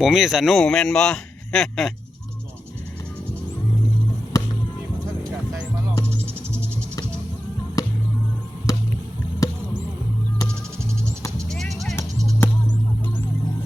บ่มีสนูแม่นบ่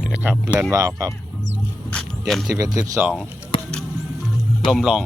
นี่นะครับเรือนวาวครับ เดือนสิบเอ็ดสิบสองลมลอง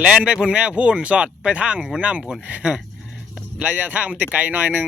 แลนไปพุ่นแม่พูนสอดไปทางหุ่นน้ำพุ่น ระยะทางมันติไกลหน่อยหนึง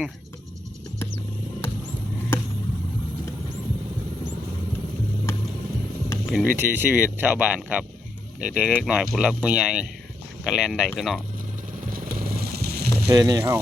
เป็นวิธีชีวิตชาวบ้านครับ เด็กๆหน่อยผู้รักผู้ใหญ่กระแลนใดพี่น้องประเพณีเฮา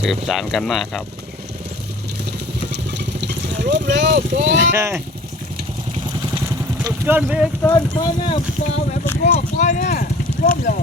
สืบสานกันมากครับร่มแล้วปอเกินไปเกินไปแม่ปอแม่ปอปอแม่ร่มแล้ว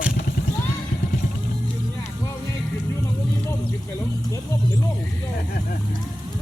ไปลงเกิดลงไปลงที่เรา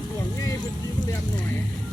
หัวง่ายเป็นทีมัเรียมหน่อย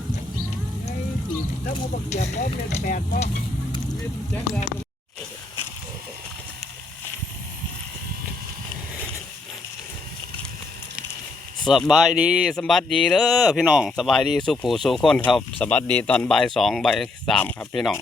ถ้ามูบักเกียบร้อมเป็นแปดปอมีแจ็คแล้วสบายดีสบายดีเด้อพี่น้องสบายดีสุผูสุคนครับสบายดีตอนบ่ายสองบ่ายสามครับพี่น้อง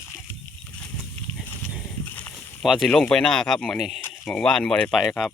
ว่าสิลงไปหน้าครับเหมือนนี่เมื่อวานบ่ได้ไปครับ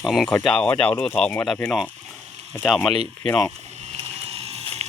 เอามึงเขาเจ้าเขาเจ้าดูถอกเมื่อไรพี่น้องเขาเจ้ามะลิพี่น้อง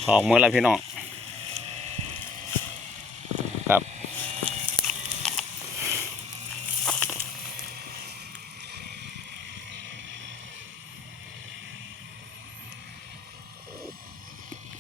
ถอกเมื่อไรพี่น้อง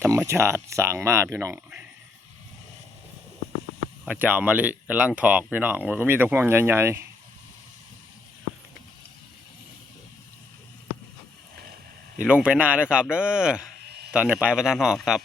รรมชาติสร้างมาพี่น้องเขาเจ้ามะลิกำลังถอกพี่น้องมันก็มีตัวห่วงใหญ่ๆที่ลงไปหน้าเลยครับ เด้อตอนนี้ไปประธานหอกครับ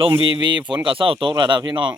ลมวีวีฝนก็เศร้าตกแล้วพี่น้อง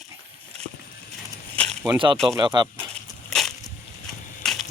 ฝนเศร้าตกแล้วครับ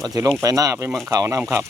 วันที่ลงไปหน้าไปเมืองเขาน้ำครับ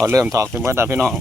เอาเริ่มถอกถึงเมื่อใดพี่น้อง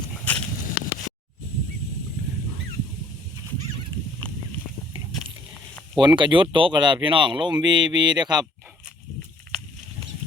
ฝนก็หยุดตกแล้วพี่น้องลมวีวีเด้ครับ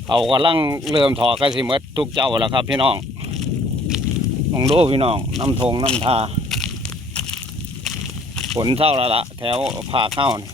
เอากำลังเริ่มถอกกันสิเมื่อทุกเจ้าแล้วครับ พี่น้องมองดูพี่น้องน้ำทงน้ำทาฝนเศร้าแล้วละแถวผาเข้านี่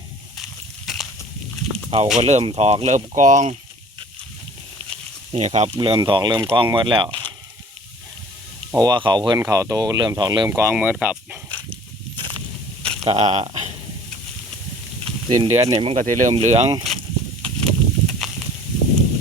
เขาก็เริ่มถอกเริ่มกอง นี่ครับ เริ่มถอกเริ่มกองเมื่อแล้ว เพราะว่าเขาเพิ่นเขาโตเริ่มถอกเริ่มกองเมื่อครับก็สิ้นเดือนนี่มันก็จะเริ่มเหลือง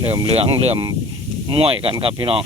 เริ่มเหลืองเริ่มม่วยกันครับพี่น้อง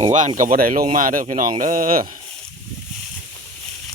หมู่บ้านกับบ่ได้ลงมาเด้อพี่น้องเด้อ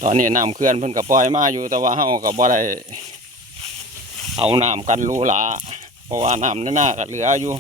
ตอนนี้น้ำเขื่อนเพิ่นกับปล่อยมาอยู่แต่ว่าเฮากับบ่ได้เอาน้ำกันรูหลาเพราะว่าน้ำในหน้าก็เหลืออยู่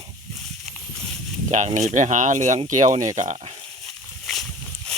จากนี้ไปหาเหลืองเกียวนี่ก็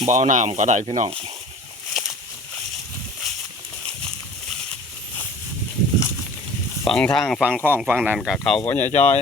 บ่เอาน้ำก็ได้พี่น้องฟังทางฟังคล้องฟังนั่นกับเขาก็ยจอย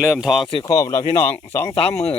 เริ่มถอกสิครบแล้วพี่น้องสองสามมือ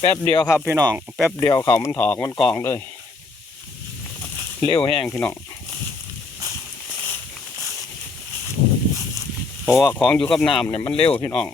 แป๊บเดียวครับพี่น้องแป๊บเดียวเขามันถอกมันกองเลยเร็วแห้งพี่น้องเพราะว่าของอยู่กับน้ำเนี่ยมันเร็วพี่น้อง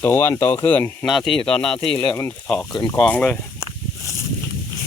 โตวันโตขึ้นหน้าที่ตอนหน้าที่เลยมันถอกขึ้นกองเลย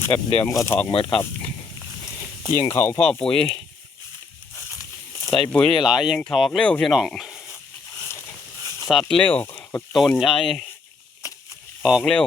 แป๊บเดียวมันก็ถอกหมดครับ ยิ่งเขาพ่อปุ๋ย ใส่ปุ๋ยหลายยังถอกเร็วพี่น้อง สัตว์เร็วต้นใหญ่ออกเร็ว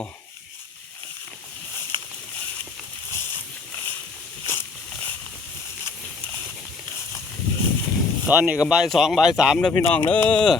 ตอนนี้ก็ใบสองใบสามเด้อพี่น้องเด้อ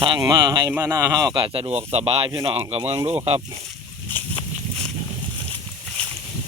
ทางมาให้มาหน้าเฮาก็สะดวกสบายพี่น้องกับเมืองดูครับ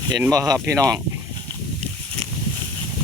เห็นบ่ครับพี่น้อง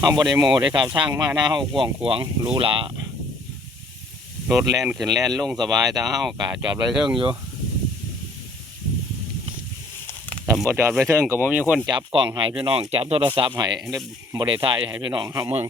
เฮาบริโมเลยครับช่างมาหน้าเฮากวางขวางรูหรารถแล่นขึ้นแล่นลงสบายแต่เฮากะจอดไว้เทิงอยู่ธรบ่จอดไปเทิงก็บ่มีคนจับกล้องให้พี่น้อง จับโทรศัพท์ให้ได้บ่ได้ถ่ายให้พี่น้องเฮาเมือง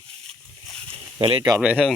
ก็เลยจอดไว้เทิง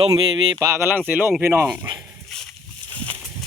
ล่มวีวีปลากำลังสิลงพี่น้อง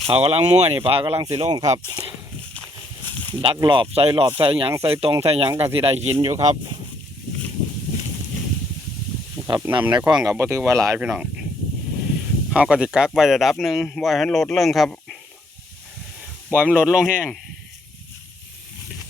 เขากำลังมั่วนี่ปลากำลังสิลงครับ ดักหลอบใส่หลอบใส่หยังใส่ตรงใส่หยังก็สิได้กินอยู่ครับ ครับนำในคล้องกับบ่ถือว่าหลายพี่น้องเฮาก็สิกักไว้ระดับหนึ่งบ่ให้มันลดลงครับบ่ให้มันลดลงแห้ง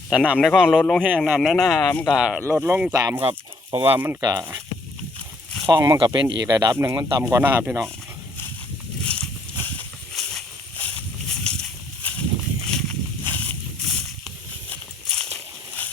แต่น้ำในคลองลดลงแห้งน้ำในหน้ามันก็ลดลงตามครับ เพราะว่ามันก็คลองมันก็เป็นอีกระดับหนึ่งมันต่ำกว่าหน้าพี่น้อง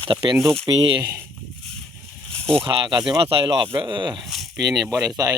จะเป็นทุกปี ผู้ขาก็สิมาใส่รอบเด้อปีนี้บ่ได้ใส่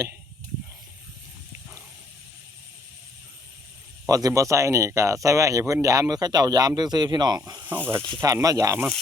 พอสิบ่ใส่นี่ก็ใส่ไว้ให้เพิ่นยามมือเขาเจ้ายามซื่อๆพี่น้องเฮาก็ขี้ข้านมายามมั้ง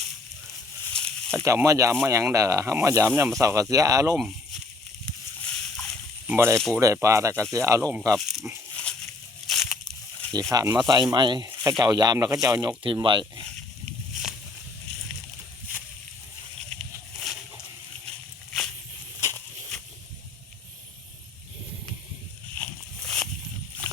เขาเจ้ามายามมาหยังเด้อเฮามายามยามมื้อเช้าก็เสียอารมณ์บ่ได้ปูได้ปลาแต่ก็เสียอารมณ์ครับขี้ข้านมาใส่ไหมเขาเจ้ายามแล้วเขาเจ้ายกทิมไว้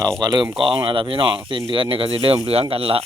เขาก็เริ่มกองแล้วล่ะพี่น้องสิ้นเดือนนี่ก็จะเริ่มเหลืองกันละ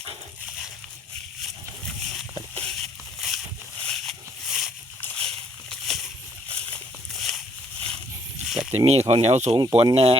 ก็จะมีข้าวเหนียวสูงปนแน่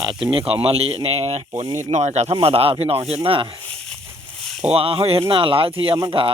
อาจจะมีข้าวมะลิแน่ปนนิดหน่อยกับธรรมดาพี่น้องเห็นหน้าเพราะว่าเขาเห็นหน้าหลายเทียมันก็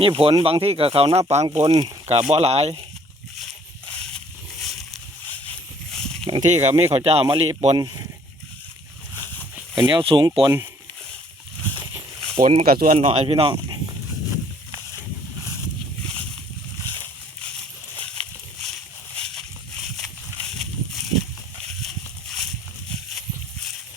มีผลบางที่กับเขาหน้าปางปนกับบ่หลาย บางที่ก็มีข้าวเจ้ามะลิปนข้าวเหนียวสูงปน ปนมันก็ส่วนหน่อยพี่น้อง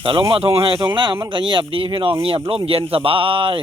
แต่ลงมาทงให้ทงหน้ามันก็เงียบดีพี่น้องเงียบร่มเย็นสบาย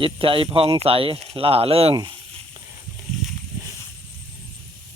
จิตใจพองใสล่าเริง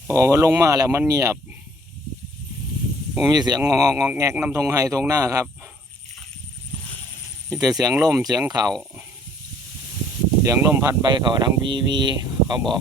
โอ้มันลงมาแล้วมันเงียบมันมีเสียงงองแงกน้ำทงไฮทงหน้าครับมีแต่เสียงล่มเสียงเขาเสียงล่มพัดใบเขาดังวีวีเขาบอก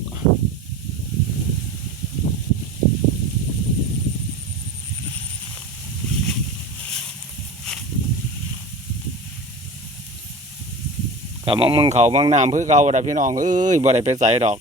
กับมองมึงเขาบางน้ำพื่อเก่าแต่พี่น้องเอ้ยบ่ได้ไปใส่ดอก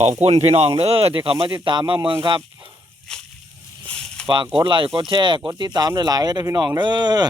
ขอบคุณพี่น้องเด้อที่เขามาติดตามมาเมืองครับ ฝากกดไลค์กดแชร์กดติดตามหลายๆเด้อพี่น้องเด้อ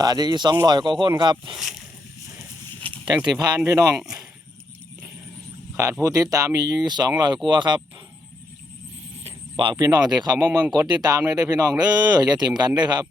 อาจจะอีสองร้อยกว่าคนครับ จังสิพานพี่น้อง ขาดผู้ติดตามอีสองร้อยกว่าครับฝากพี่น้องที่เขามาเมืองกดติดตามเลยเด้อพี่น้องเด้ออย่าถิ่มกันเด้อครับ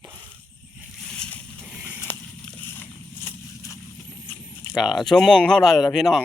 กะชั่วโมงเท่าไรล่ะพี่น้อง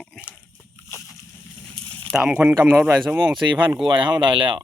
ตามคนกำหนดไว้ชั่วโมงสี่พันกว่าเฮาได้แล้ว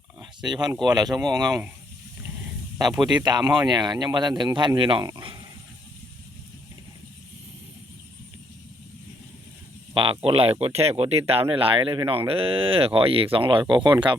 สี่พันกว่าแล้วชั่วโมงเฮาแต่ผู้ที่ตามเฮาเนี่ยยังไม่ทันถึงพันพี่น้องฝากกดไลค์กดแชร์กดติดตามได้หลายเลยพี่น้องเด้อขออีกสองร้อยกว่าคนครับ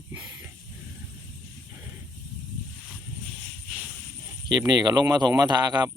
คลิปนี้ก็ลงมาถงมาทาครับ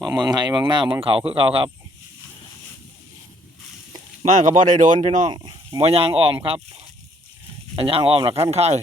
มาเมืองไห้เมืองหน้าเมืองเขาคือเขาครับ มากับบ่ได้โดนพี่น้อง บ่ยางอ้อมครับอันยางอ้อมหลักขั้นค่าย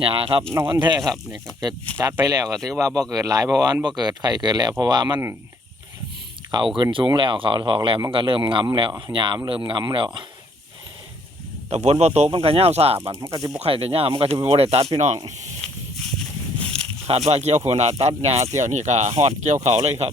หยาครับน้องวันแท้ครับนี่ก็เกิดจัดไปแล้วก็ถือว่าบ่เกิดหลายเพราะว่ามันบ่เกิดไข่เกิดแล้ว เพราะว่ามันเขาขึ้นสูงแล้วเขาถอกแล้วมันก็เริ่มงำแล้วหยามนเริ่มงำแล้วแต่ฝนพอตกมันก็ย่าวซาบมันก็สิบ่ไข่แต่ย่ามันก็สิบ่ได้ตัดพี่น้องคาดว่าเกี่ยวขนาดตัดหญ้าเที่ยวนี่ก็ฮอดเกี่ยวเขาเลยครับ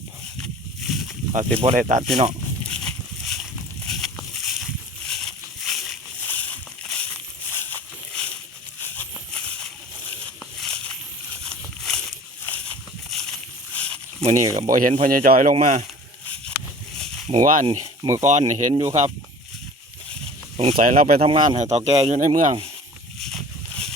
ก็สิบ่ได้ตัดพี่น้อง มื่อนี้ก็บ่เห็นพญจอยลงมาเมื่อวานมื่อก่อนเห็นอยู่ครับ สงสัยเราไปทำงานให้ต่อแกอยู่ในเมือง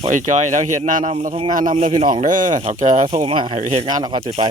พญจอยเราเห็นหน้านำเราทำงานนำเลยพี่น้องเด้อต่อแกโทรมาให้ไปเห็นงานเราก็ติไป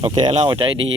ต่อแกเล่าใจดี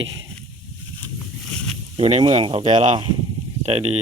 อยู่ในเมืองเขาแก่เล่าใจดี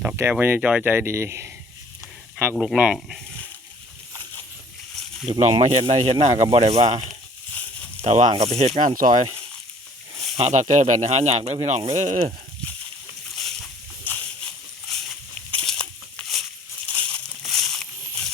เขาแก่พญจอยใจดีหักลูกน้อง ลูกน้องมาเห็นในเห็นหน้ากับบ่ได้ว่า แต่ว่างก็ไปเฮ็ดงานซอย หาตาแก่แบบนี้หายากเด้อพี่น้องเด้อ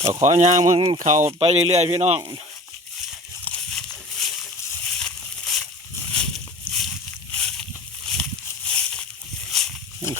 ก็ขอย่างมึงเข้าไปเรื่อยๆพี่น้อง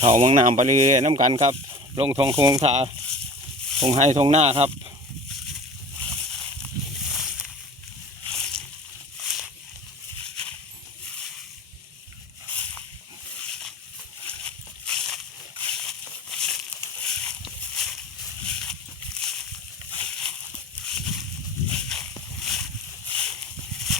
เขามังน้ำไปเรื่อยๆน้ำกันครับ ลงทงคงทาทงให้ทงหน้าครับ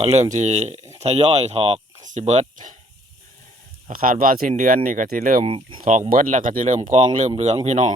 ก็เริ่มที่ทยอยถอกสิเบิร์ดคาดว่าสิ้นเดือนนี่ก็จะเริ่มถอกเบิร์ดแล้วก็จะเริ่มกองเริ่มเหลืองพี่น้อง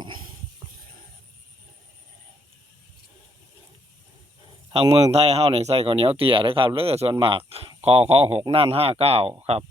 ทางเมืองไทยเฮาในใส่ข้าวเหนียวเตี๋ยเลยครับเลือส่วนมากกอขอหกนั่นห้าเก้าครับ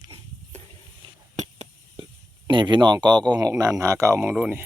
นี่พี่น้องกอก็หกนั่นหาเก้ามองดูนี่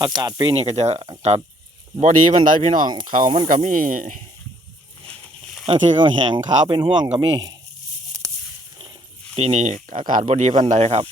อากาศปีนี้ก็จะอากาศ บอดีบันไดพี่น้องเขามันก็มีบางทีก็แห้งขาวเป็นห่วงก็มีปีนี้อากาศบอดีบันไดครับ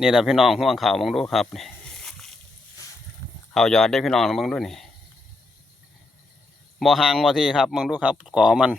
นี่แหละพี่น้องห่วงข่าวมองดูครับนี่ข่าวยอดได้พี่น้องมองดูนี่บ่หางบ่ทีครับมองดูครับก่อมัน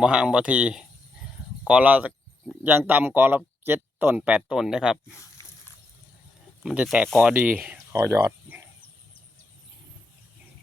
บ่หางบ่ทีก่อละ อยังต่ำกอละเจ็ดต้นแปดต้นนะครับ มันจะแตกกอดีขอยอด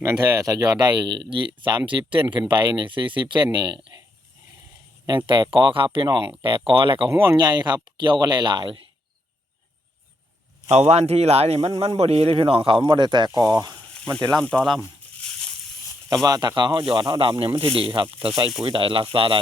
นั่นแท้ถ้ายอดได้ยี่สามสิบเส้นขึ้นไปนี่สี่สิบเส้นนี่ยังแตกกอครับพี่น้อง แตกกอแล้วก็ห่วงใหญ่ครับ เกี่ยวกันหลายๆเขาว่านที่หลายนี่มันมันบดีเลยพี่น้องเขาบ่ได้แตกกอ มันจะล่ำต่อล่ำแต่ว่าถ้าเขาหยอดเขาดำเนี่ยมันที่ดีครับถ้าใส่ปุ๋ยใดรักษาได้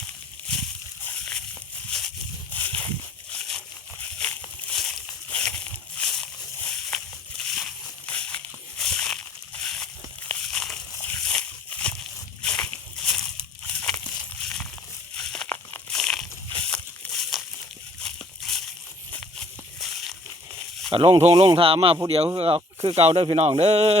ก็ลงทงลงทามาผู้เดียวคือเก่าคือเก่าเด้อพี่น้องเด้อ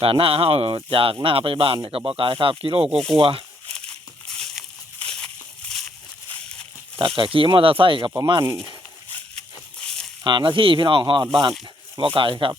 กะหน้าเฮาจากหน้าไปบ้านเนี่ยก็บอกกายครับกิโลกลัวๆถ้ากะขี่มอเตอร์ไซค์กับประมาณหานาที่พี่น้องหอดบ้านบอกกายครับ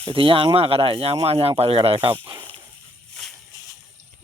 ไปที่ย่างมากก็ได้ยางมากยางไปก็ได้ครับ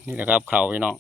นี่นะครับเขาพี่น้อง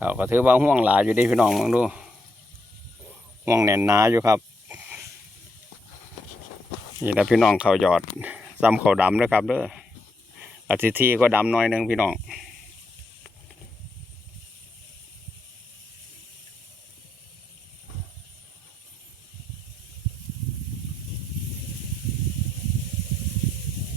เขาก็ถือว่าห่วงหลายอยู่ดีพี่น้องมองดูห่วงแน่นหนาอยู่ครับนี่แหละพี่น้องเขาหยอดซ้ำเขาดำนะครับเด้ออาทิตย์ที่ก็ดำน้อยหนึงพี่น้อง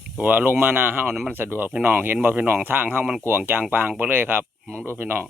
เพราะ ว่าลงมาหน้าเฮ้านั้นมันสะดวกพี่น้องเห็นบ่พี่น้องทางเฮ้ามันกวางจางปางไปเลยครับมองดูพี่น้อง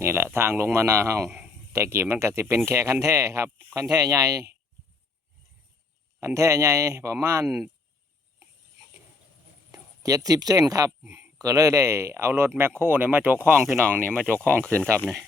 นี่แหละทางลงมาหน้าเฮ้าแต่กี่มันก็จะเป็นแค่คันแท่ครับคันแท่ใหญ่คันแท่ใหญ่ประมาณเจ็ดสิบเส้นครับ ก็เลยได้ เอารถแมคโครเนี่ยมาโจกข้องพี่น้องเนี่ยมาโจกข้องขึ้นครับเนี่ย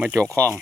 มาโจกข้อง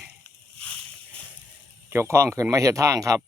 โจกข้องขึ้นมาเฮ็ดทางครับ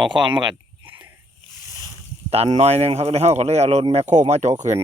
หอข้องมากัดตันน้อยหนึงเขาก็เลยเขาก็เลยเอารถแมคโครมาโจกขึ้น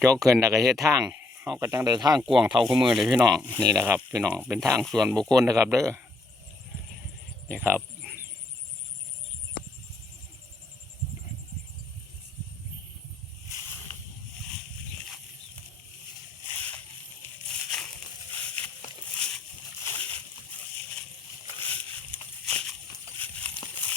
โจกขึ้นแล้วก็เฮ็ดทางเขาก็จังได้ทางกว้างเท่าขมือเลยพี่น้องนี่แหละครับ พี่น้องเป็นทางส่วนบุคคลนะครับ เด้อนี่ครับ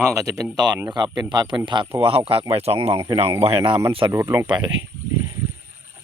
เขาก็จะเป็นตอนอยู่ครับ เป็นพักเป็นพักเพราะว่าเขาคักไว้สองหม่องพี่น้องบ่ให้น้ำมันสะดุดลงไป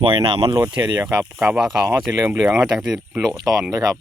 บ่ให้น้ำมันลดเทียเดียวครับกะว่าเขาเขาสิเริ่มเหลืองเขาจังสิโละตอนเลยครับ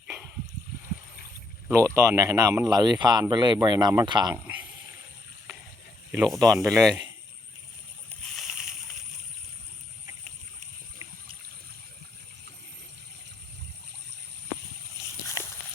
โละตอนเนี่ยให้น้ำมันไหลผ่านไปเลยบ่ให้น้ำมันค้างโละตอนไปเลย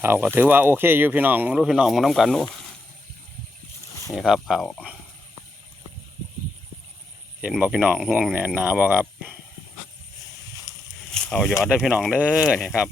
เขาก็ถือว่าโอเคอยู่พี่น้องรู้พี่น้องมึงน้ำกันนู้ นี่ครับเขาเห็นบอกพี่น้องห่วงเนี่ยหนาบอครับเขาหยอดได้พี่น้องเด้อนี่ครับ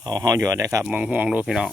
เขาเขาหยอดได้ครับมึงห่วงรู้พี่น้อง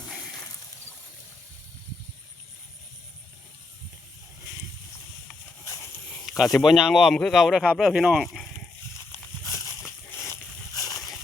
กสิบยางอ้อมคือเก่าด้อครับเด้อพี่น้อง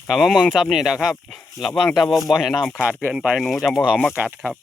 กลับมาเมืองซับนี่นะครับระวังแต่ว่าบ่ให้น้ำขาดเกินไปหนูจังบ่เขามากัดครับ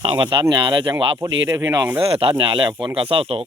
เอาก็ตัดหญ้าได้จังหวะพอดีเด้อพี่น้องเด้อตัดหญ้าแล้วฝนก็เศร้าตก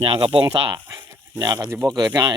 หญ้ากระโปรงซ่าหญ้าก็สิบ่เกิดง่าย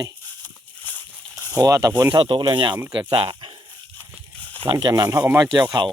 เพราะว่าแต่ฝนเศร้าตกแล้วหญ้ามันเกิดซ่าหลังจากนั้นเขาก็มาเกี่ยวเขาว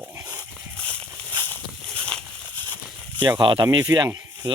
เกี่ยวเขาวถ้ามีเฟี้ยง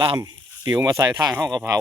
ล่ามปิวมาใส่ทางเขาก็เผา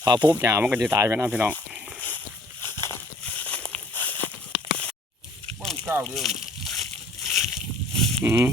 เผาปุ๊บหญ้ามันก็จะตายไปนะพี่น้องมันก้าวเดียวอืม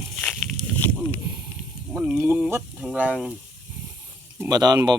มันมุนมัดทางล่างบ่ตอนบ่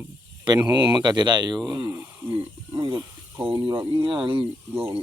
เป็นหูมันก็จะได้อยู่ อืมอืมมันก็ เขานี่ละมีง่ายนึงโยน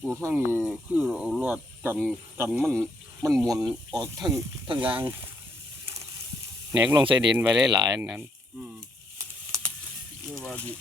ตัวข้างนี้คือเอารอดกันกันมันมันมวนออกทางทางล่างเน็กลงใส่ดินไปหลายๆนั้นอืมเรียกว่าดิ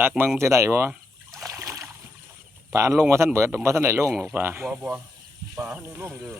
ดักมึงจะได้บ่ปานลงว่าท่านเบิดว่าท่านได้ลงหรอกป่าบัวบัวป่าในร่มเดีย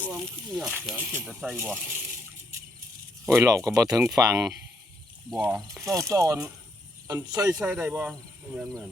ตัวมันขี้เงียบเสียงเสียงแต่ใส่บัวโอ้ยหลอบก็บ่ถึงฟังบัวเจ้าเจ้าอันอันใส่ใส่ได้บ่เหมือนเหมือน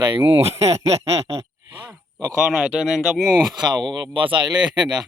ได้งูฮะก็ขอหน่อยตัวหนึงกับงูเข่าบ่ใส่เลยนะ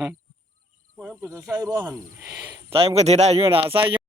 มันเป็นแต่ใส่บ่หันใส่มันก็สิได้อยู่นะใส่อยู่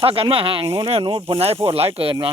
ถ้ากันมาห่างนู้นเนี่ยนู้นผลไหนพูดหลายเกินมา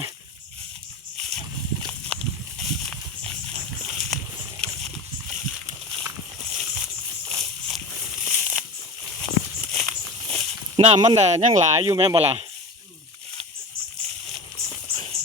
น้ำมันแต่ยังหลายอยู่แม่นบ่ล่ะ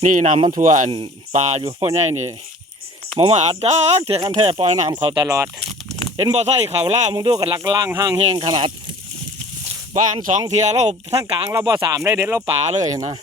นี่น้ำมันทั่วอันปลาอยู่พวกใหญ่นี่มามาอัดจักเถียงกันแท้ปล่อยน้ำเขาตลอด เห็นบ่อไส้เขาล่ามึงดูกับลักล่างห้างแห้งขนาดบ้านสองเทียเราทั้งกลางเราบ่สามได้เด็ดเราป่าเลยนะ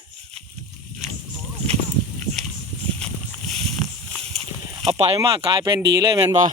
เอาไปมากกลายเป็นดีเลยแม่นบ่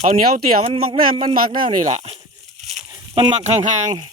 เอาเหนียวเตี่ยมันมักแน่มันมักแน่นี่ล่ะ มันมักห่างๆ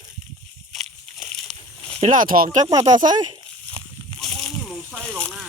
เวลาถอกจักมาตาไซนี่มองใส่หรอกนะ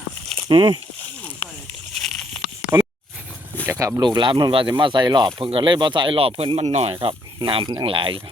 อืมนี่มองใส่จะครับลูกหลานเพิ่นว่าสิมาใส่รอบเพิ่นก็เลยบ่ใส่รอบเพิ่นมันน้อยครับน้ำมันยังหลายอยู่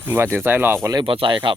เพิ่นว่าสิใส่รอบก็เลยบ่ใส่ครับ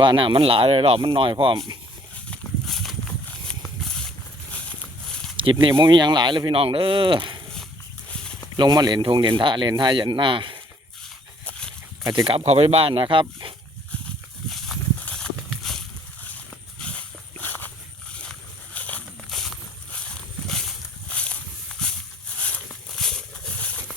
ว่าน้ำมันหลายเลยรอบมันน้อยพร้อมจิบนี่มันมีอย่างหลายเลยพี่น้องเด้อ ลงมาเล่นทงเล่นท่าเล่นท่ายันหน้าก็จะกลับเข้าไปบ้านนะครับ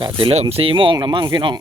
ก็จะเริ่มสี่โมงนะมั่งพี่น้อง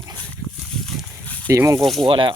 สี่โมงกลัวๆแล้ว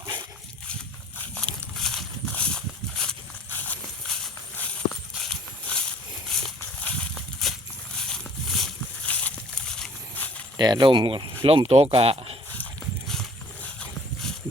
แต่ลมลมโตกะ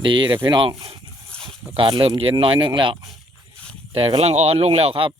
ดีแต่พี่น้อง อากาศเริ่มเย็นน้อยนึงแล้ว แต่กำลังอ่อนลงแล้วครับ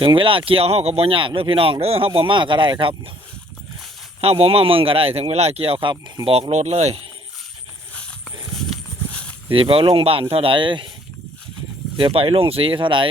ถึงเวลาเกี่ยวเฮาก็บ่ยากเด้อพี่น้องเด้อเฮาบ่มาก็ได้ครับเฮาบ่มาเมืองก็ได้ ถึงเวลาเกี่ยวครับ บอกรถเลยสิไปลงบ้านเท่าไหร่ เดี๋ยวไปลงสีเท่าไหร่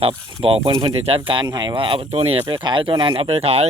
ครับบอกเพื่อนเพื่อนจะจัดการให้ว่าเอาตัวนี้ไปขายตัวนั้นเอาไปขาย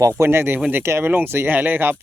บอกเพื่อนยังดีเพื่อนจะแก้ไปลงสีให้เลยครับ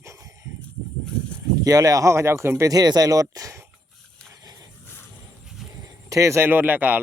เกี่ยวแล้วเขาก็จะเอาขึ้นไปเทใส่รถ เทใส่รถแล้วก็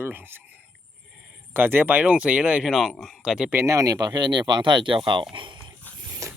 ก็จะไปลงสีเลยพี่น้องก็จะเป็นแนวนี้ประเภทนี้ฟังไทยเกี่ยวเขา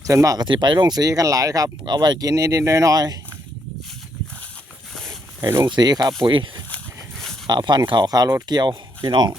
ส่วนมากก็จะไปลงสีกันหลายครับ เอาไว้กินนิดๆน้อยๆไปลงสีครับปุ๋ย ขาพันธ์เขาขารถเกี่ยวพี่น้อง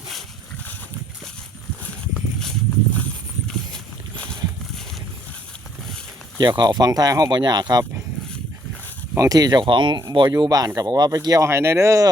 เกี่ยวเขาฟังไทยห้องบ่ยากครับบางที่เจ้าของบ่อยู่บ้านก็บอกว่าไปเกี่ยวให้ในเด้อ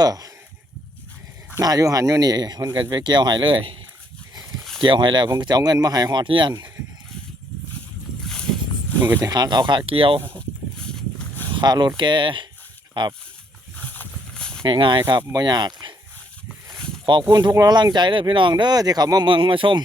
หน้าอยู่หันอยู่นี่มันก็ไปเกี่ยวให้เลย เกี่ยวให้แล้วมันก็จะเอาเงินมาให้หอดเฮียนมันก็จะหักเอาค่าเกี่ยวค่ารถแกครับ ง่ายๆครับบ่ยาก ขอบคุณทุกกำลังใจเลยพี่น้องเด้อที่เขามาเมืองมาชม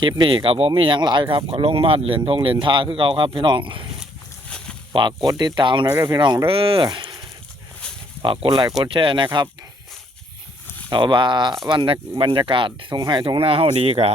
คลิปนี้กับผมมีอย่างหลายครับก็ลงมาเหรียญทงเหรียญทาคือเก่าครับ พี่น้อง ฝากกดติดตามหน่อยเด้อพี่น้องเด้อฝากกดไลค์กดแชร์นะครับเอาว่าวันบรรยากาศทงให้ทงหน้าเฮาดีกะ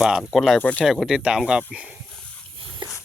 ฝากกดไลค์กดแชร์กดติดตามครับ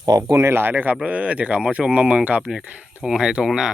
ขอบคุณหลายๆเลยครับเด้อที่กลับมาชมมาเมืองครับนี่ทงให้ทงหน้า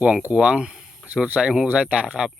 ห่วงขวาง สุดใสหูใสตาครับ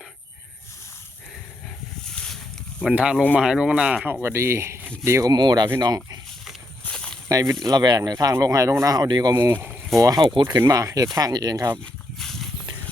มันทางลงมาให้ลงหน้าเขาก็ดี ดีกว่ามูดาพี่น้อง ในระแวกเนี่ยทางลงให้ลงหน้าเขาดีกว่ามูหัวเขาขุดขึ้นมาเหตุทางเองครับ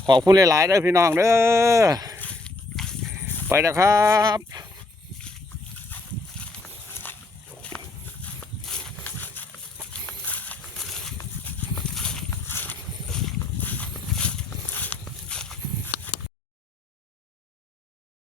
ขอบคุณหลายๆเด้อพี่น้องเด้อไปแล้วครับ